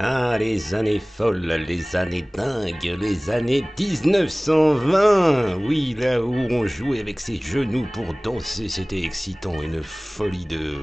Ah, les années folles, les années dingues, les années 1920 Oui, là où on jouait avec ses genoux pour danser, c'était excitant, une folie de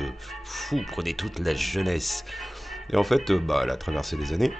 fou prenait toute la jeunesse. Et en fait, euh, bah, elle a traversé les années,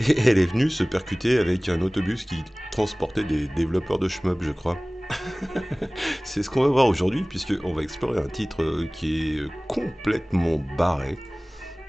et elle est venue se percuter avec un autobus qui transportait des développeurs de shmup, je crois. C'est ce qu'on va voir aujourd'hui, puisqu'on va explorer un titre euh, qui est complètement barré,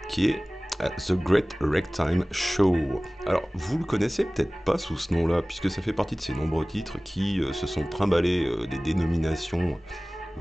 qui est euh, The Great Ragtime Show. Alors, vous le connaissez peut-être pas sous ce nom-là, puisque ça fait partie de ces nombreux titres qui euh, se sont trimballés des dénominations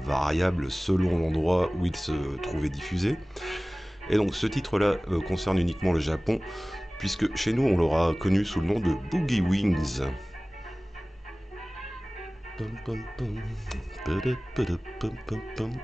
variables selon l'endroit où ils se trouvaient diffusés. Et donc, ce titre-là concerne uniquement le Japon, puisque chez nous, on l'aura connu sous le nom de Boogie Wings.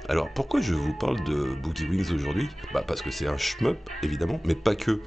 Alors pourquoi je vous parle de Boogie Wings aujourd'hui? Bah parce que c'est un shmup évidemment, mais pas que.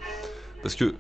Parce que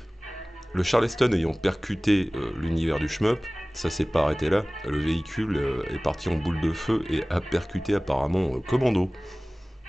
le Charleston ayant percuté euh, l'univers du shmup, ça s'est pas arrêté là. Le véhicule euh, est parti en boule de feu et a percuté apparemment euh, Commando.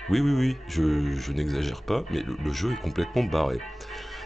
Oui oui oui, je, n'exagère pas, mais le jeu est complètement barré.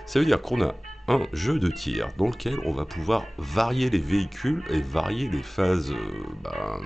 Ça veut dire qu'on a un jeu de tir dans lequel on va pouvoir varier les véhicules et varier les phases euh, ben,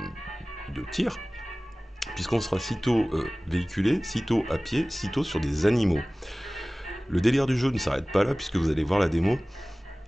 de tir, puisqu'on sera sitôt euh, véhiculé, sitôt à pied, sitôt sur des animaux. Le délire du jeu ne s'arrête pas là, puisque vous allez voir la démo,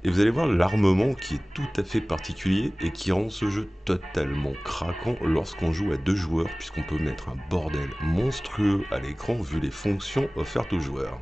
et vous allez voir l'armement qui est tout à fait particulier et qui rend ce jeu totalement craquant lorsqu'on joue à deux joueurs, puisqu'on peut mettre un bordel monstrueux à l'écran vu les fonctions offertes aux joueurs.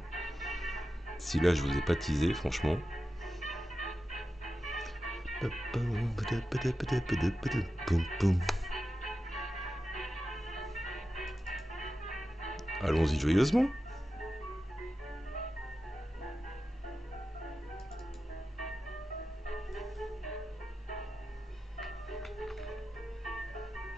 Si là je vous ai pas teasé, franchement. Allons-y joyeusement.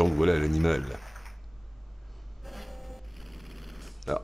Donc voilà l'animal.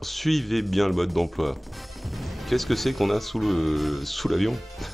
Suivez bien le mode d'emploi. Qu'est-ce que c'est qu'on a sous le sous l'avion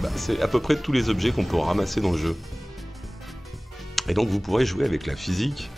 bah, C'est à peu près tous les objets qu'on peut ramasser dans le jeu. Et donc vous pourrez jouer avec la physique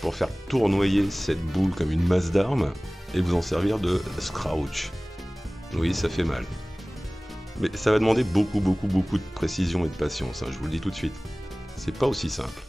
pour faire tournoyer cette boule comme une masse d'armes et vous en servir de scrouch. Oui, ça fait mal. Mais ça va demander beaucoup, beaucoup, beaucoup de précision et de patience, hein, je vous le dis tout de suite c'est pas aussi simple.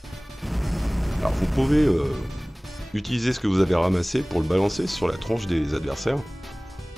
Alors vous pouvez euh, utiliser ce que vous avez ramassé pour le balancer sur la tronche des adversaires,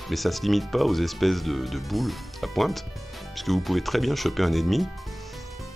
mais ça se limite pas aux espèces de, boules à pointe, puisque vous pouvez très bien choper un ennemi,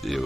et euh,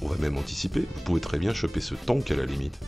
on va même anticiper, vous pouvez très bien choper ce tank à la limite.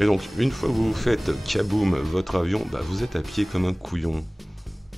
Et donc, une fois que vous faites kaboom votre avion, bah, vous êtes à pied comme un couillon.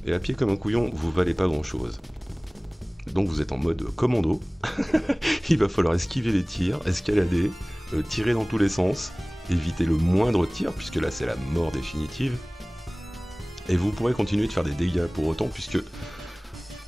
Et à pied comme un couillon, vous valez pas grand chose. Donc vous êtes en mode commando. Il va falloir esquiver les tirs, escalader, euh, tirer dans tous les sens, éviter le moindre tir, puisque là c'est la mort définitive. Et vous pourrez continuer de faire des dégâts pour autant, puisque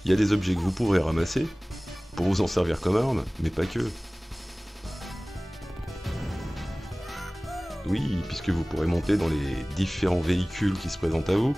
il y a des objets que vous pourrez ramasser pour vous en servir comme arme, mais pas que. Oui, puisque vous pourrez monter dans les différents véhicules qui se présentent à vous.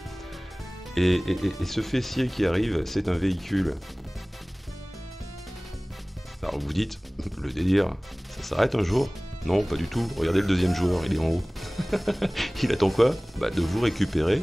Et, ce fessier qui arrive, c'est un véhicule. Alors vous dites, le délire, ça s'arrête un jour? Non, pas du tout. Regardez le deuxième joueur, il est en haut. il attend quoi? Bah de vous récupérer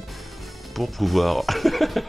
pour pouvoir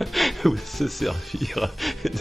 se servir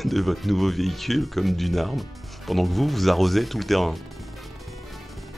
de votre nouveau véhicule comme d'une arme pendant que vous vous arrosez tout le terrain.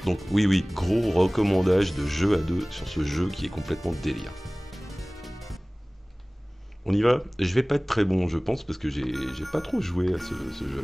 Donc oui oui, gros recommandage de jeu à deux sur ce jeu qui est complètement délire. On y va? Je vais pas être très bon je pense parce que j'ai pas trop joué à ce, ce jeu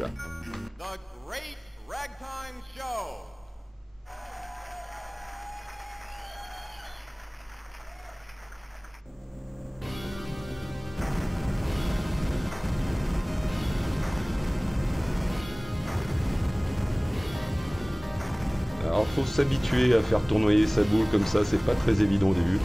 s'habituer à faire tournoyer sa boule comme ça, c'est pas très évident au début.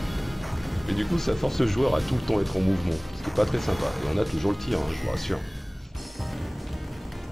Mais du coup, ça force le joueur à tout le temps être en mouvement, ce qui est pas très sympa. Et on a toujours le tir, hein, je vous rassure.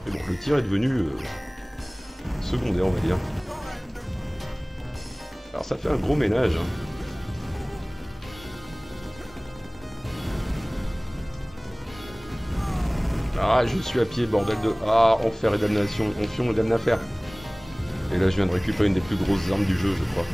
Mais bon, le tir est devenu euh, secondaire, on va dire. Alors ça fait un gros ménage. Hein. Ah, je suis à pied, bordel de... Ah, enfer et damnation, enfion et damne affaire. Et là, je viens de récupérer une des plus grosses armes du jeu, je crois.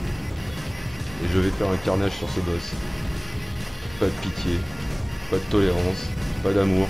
Et je vais faire un carnage sur ce boss. Pas de pitié, pas de tolérance, pas d'amour.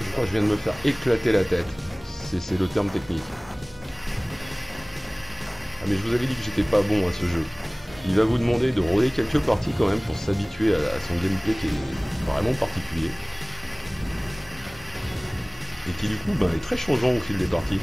Je crois que je viens de me faire éclater la tête. C'est le terme technique. Ah mais je vous avais dit que j'étais pas bon à ce jeu. Il va vous demander de rouler quelques parties quand même pour s'habituer à, son gameplay qui est vraiment particulier. Et qui du coup bah, est très changeant au fil des parties.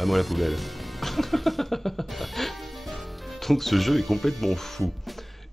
À moi la poubelle. Donc ce jeu est complètement fou.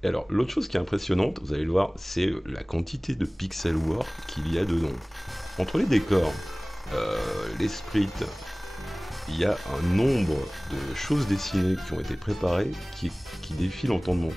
Et alors, l'autre chose qui est impressionnante, vous allez le voir, c'est la quantité de pixel work qu'il y a dedans. Entre les décors, euh, les il y a un nombre de choses dessinées qui ont été préparées qui, qui défilent en temps de monde.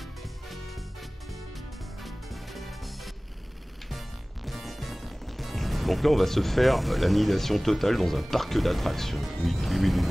Donc là, on va se faire l'annihilation totale dans un parc d'attractions. Oui, oui, oui.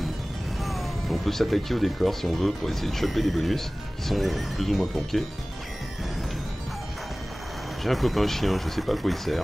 On peut s'attaquer au décor si on veut pour essayer de choper des bonus qui sont plus ou moins planqués. J'ai un copain chien, je sais pas à quoi il sert.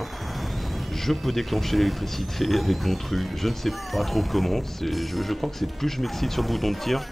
Je peux déclencher l'électricité avec mon truc, je ne sais pas trop comment. Je, crois que c'est plus je m'excite sur le bouton de tir,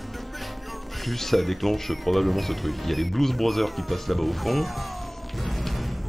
plus ça déclenche probablement ce truc. Il y a les Blues Brothers qui passent là-bas au fond.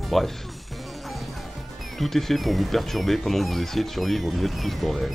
Bref. Tout est fait pour vous perturber pendant que vous essayez de survivre au milieu de tout ce bordel.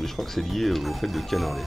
Mais je crois que c'est lié au fait de canarder.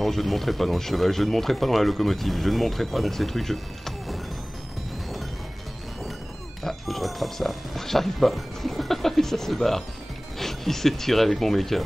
Non, je ne monterai pas dans le cheval, je ne monterai pas dans la locomotive, je ne monterai pas dans ces trucs, je... Ah, faut que je rattrape ça. J'arrive pas. Et ça se barre. Il s'est tiré avec mon maker.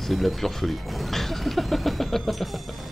C'est de la pure folie.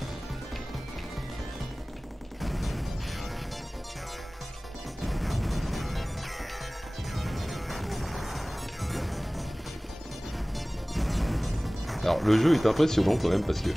le jeu est impressionnant quand même parce que...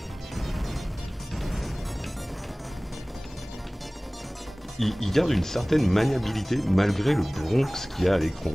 Il, garde une certaine maniabilité malgré le Bronx qu'il y a à l'écran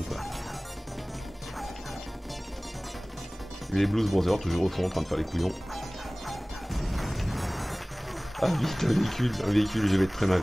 Les Blues Brothers toujours au fond en train de faire les couillons. Ah vite un véhicule, un véhicule, je vais être très mal.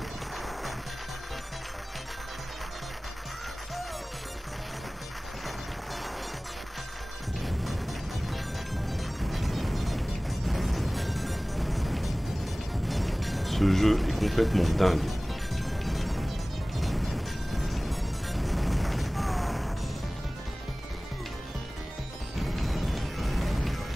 Ce jeu est complètement dingue.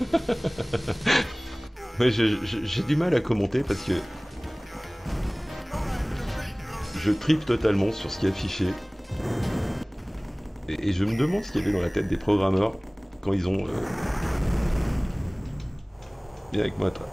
j'ai du mal à commenter parce que je tripe totalement sur ce qui est affiché. Et, je me demande ce qu'il y avait dans la tête des programmeurs quand ils ont euh, Viens avec moi, toi.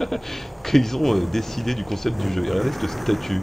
Qu'ils ont euh, décidé du concept du jeu. Et regardez cette statue.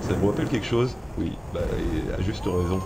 Ça vous rappelle quelque chose? Oui, bah, à juste raison.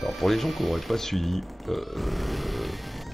Alors, pour les gens qui n'auraient pas suivi, euh,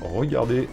regardez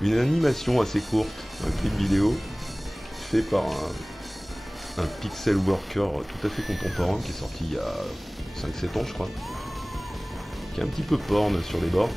une animation assez courte, un clip vidéo, fait par un, un pixel worker tout à fait contemporain qui est sorti il y a 5-7 ans, je crois. Qui est un petit peu porn sur les bords.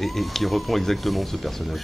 Et, qui reprend exactement ce personnage.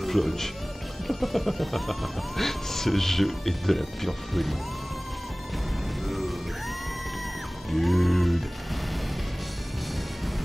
Ce jeu est de la pure folie.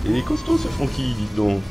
Il est costaud ce Francky, dites donc.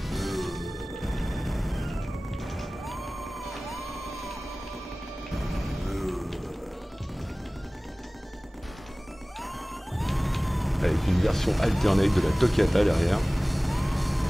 Avec une version alternate de la Toccata derrière.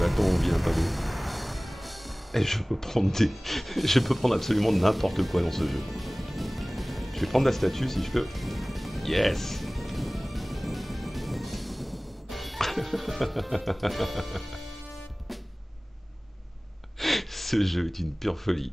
Attends, on vient pas beau. Et je peux prendre des. je peux prendre absolument n'importe quoi dans ce jeu. Je vais prendre la statue si je peux. Yes Ce jeu est une pure folie.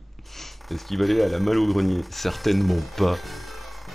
Est-ce qu'il va aller à la malle au grenier Certainement pas.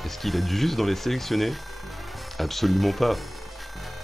Est-ce qu'il est juste dans les sélectionnés Absolument pas.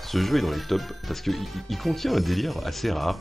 Ce jeu est dans les tops parce qu'il il contient un délire assez rare.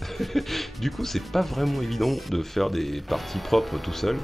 du coup, c'est pas vraiment évident de faire des parties propres tout seul.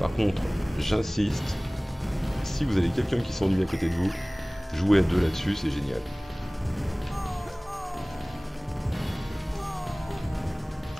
Par contre, j'insiste, si vous avez quelqu'un qui s'ennuie à côté de vous, jouer à deux là-dessus, c'est génial.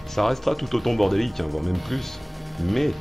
Ça restera tout autant bordélique, hein, voire même plus, mais...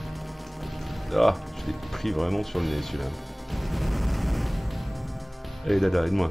Ah, je l'ai pris vraiment sur le nez celui-là. Allez Dada, aide-moi.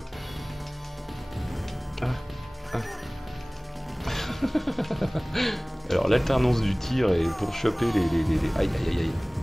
Ah, ah. Alors l'alternance du tir est pour choper les... les. Aïe aïe aïe aïe.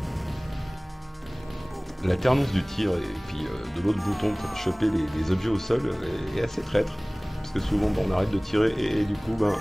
L'alternance du tir et puis euh, de l'autre bouton pour choper les, objets au sol est, est assez traître. Parce que souvent ben, on arrête de tirer et, du coup ben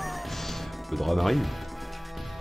le drame arrive.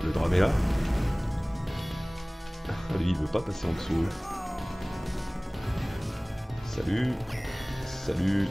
Le drame est là. Lui il veut pas passer en dessous. Salut. Salut.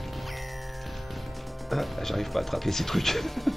Ah, j'arrive pas à attraper ces trucs.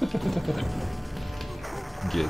get.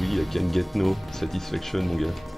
Oui, I can get no satisfaction mon gars.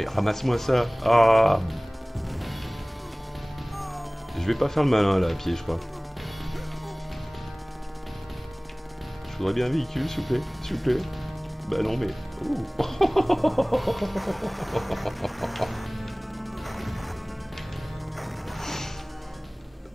Mais ramasse-moi ça Ah Je vais pas faire le malin là à pied je crois. Je voudrais bien un véhicule s'il vous plaît, s'il vous plaît. Bah non mais...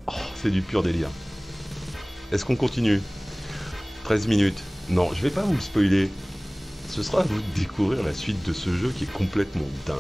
Oh. c'est du pur délire. Est-ce qu'on continue? 13 minutes. Non, je vais pas vous le spoiler. Ce sera à vous de découvrir la suite de ce jeu qui est complètement dingue.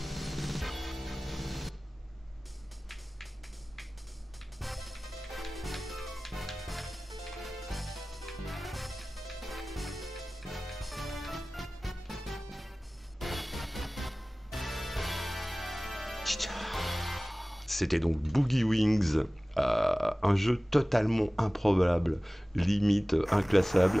C'était donc Boogie Wings, euh, un jeu totalement improbable, limite inclassable,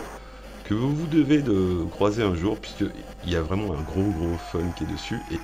que vous devez de croiser un jour, puisqu'il y a vraiment un gros gros fun qui est dessus, et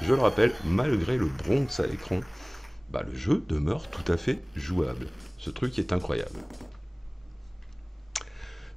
je le rappelle, malgré le Bronx à l'écran, bah, le jeu demeure tout à fait jouable. Ce truc est incroyable.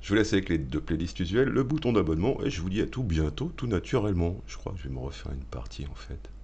Je vous laisse avec les deux playlists usuelles, le bouton d'abonnement, et je vous dis à tout bientôt, tout naturellement. Je crois que je vais me refaire une partie en fait.